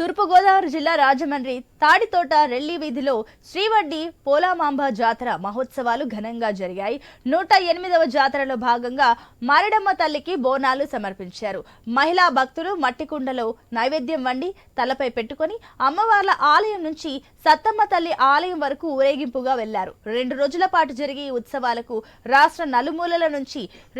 తూర్పుగోదావరి జిల్లా రాజమండ్రి తాడితోట రెల్లి వీధిలో శ్రీవడ్డి పోలామాంబ జాతర మహోత్సవాలు ఘనంగా జరిగాయి. నూట ఎనిమిదవ జాతరలో భాగంగా మారడమ్మ తల్లికి బోనాలు సమర్పించారు. మహిళా భక్తులు మట్టి కుండలో నైవేద్యం వండి తలపై పెట్టుకొని అమ్మవార్ల ఆలయం నుంచి సత్తమ్మ తల్లి ఆలయం వరకు ఊరేగింపుగా వెళ్ళారు. రెండు రోజుల పాటు జరిగే ఈ ఉత్సవాలకు రాష్ట్ర నలుమూలల నుంచి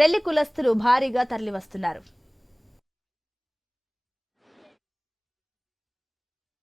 రెల్లి కులస్తులు భారీగా తరలివస్తున్నారు.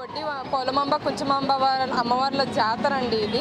శ్రీ వడ్డీ పోలమాంబ కుంచమాంబ వారి అమ్మవార్ల జాతర అండి ఇది.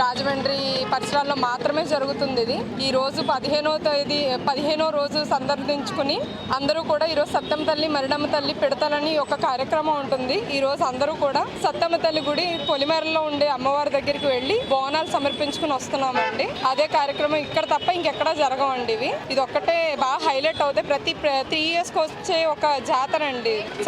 రాజమండ్రి పరిసరాల్లో మాత్రమే జరుగుతుంది ఇది. ఈ రోజు పదిహేనో తేదీ పదిహేనో రోజు సందర్శించుకుని అందరూ కూడా ఈరోజు సత్తమ్మ తల్లి మరిడమ్మ తల్లి పెడతానని ఒక కార్యక్రమం ఉంటుంది. ఈ రోజు అందరూ కూడా సత్తమ్మ తల్లి గుడి పొలిమేరలో ఉండే అమ్మవారి దగ్గరికి వెళ్ళి బోనాలు సమర్పించుకుని వస్తున్నామండి. అదే కార్యక్రమం ఇక్కడ తప్ప ఇంకెక్కడా జరగవండి ఇవి. ఇది ఒక్కటే బాగా హైలైట్ అవుతాయి. ప్రతి త్రీ ఇయర్స్కి వచ్చే ఒక జాతర అండి.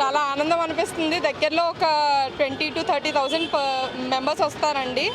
చాలా ఆనందం అనిపిస్తుంది. దగ్గరలో ఒక twenty to thirty thousand members వస్తారండి.